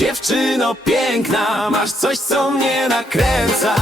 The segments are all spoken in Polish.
Dziewczyno piękna, masz coś co mnie nakręca.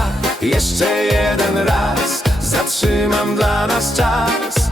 Jeszcze jeden raz, zatrzymam dla nas czas.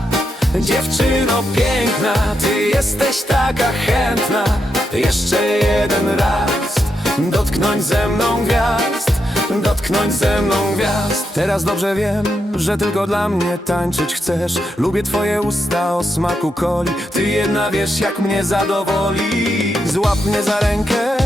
Dziewczyno piękna, ty jesteś taka chętna. Jeszcze jeden raz, dotknąć ze mną gwiazd Dotknąć ze mną gwiazd. Teraz dobrze wiem, że tylko dla mnie tańczyć chcesz. Lubię twoje usta o smaku coli. Ty jedna wiesz jak mnie zadowoli. Złap mnie za rękę,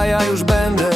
a ja już będę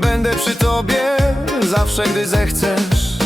Będę, przy tobie zawsze gdy zechcesz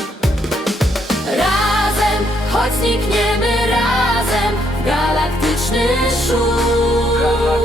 Razem, choć znikniemy razem w galaktyczny szum.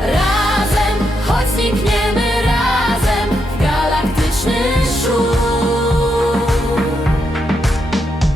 Razem, choć znikniemy razem w galaktyczny szum.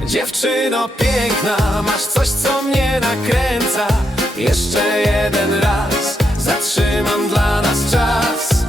Dziewczyno piękna, masz coś co mnie nakręca Jeszcze jeden raz, zatrzymam dla nas czas.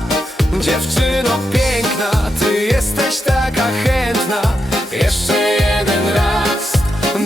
Dziewczyno piękna, ty jesteś taka chętna. Jeszcze jeden raz,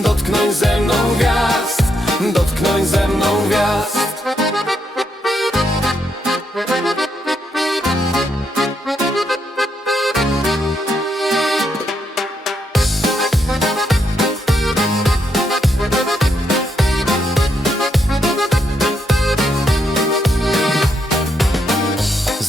dotknąć ze mną gwiazd Dotknąć ze mną gwiazd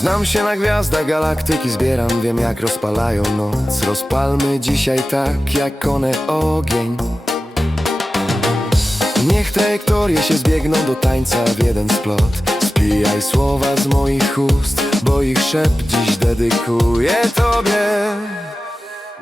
Znam się na gwiazdach galaktyki, zbieram, wiem jak rozpalają noc. Rozpalmy dzisiaj tak jak one ogień. Niech trajektorie się zbiegną do tańca w jeden splot. Spijaj słowa z moich ust, bo ich szept dziś dedykuję tobie.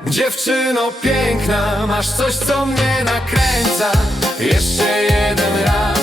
Dziewczyno piękna, masz coś co mnie nakręca. Jeszcze jeden raz,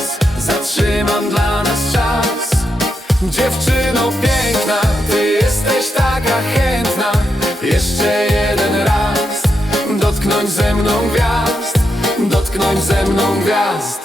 Jeszcze jeden raz, dotknąć ze mną gwiazd. Dotknąć ze mną gwiazd